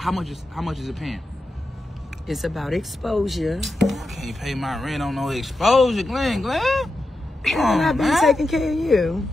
how much is how much is it paying? It's about exposure. I can't pay my rent on no exposure, Glenn. Glenn, I've been taking care of you.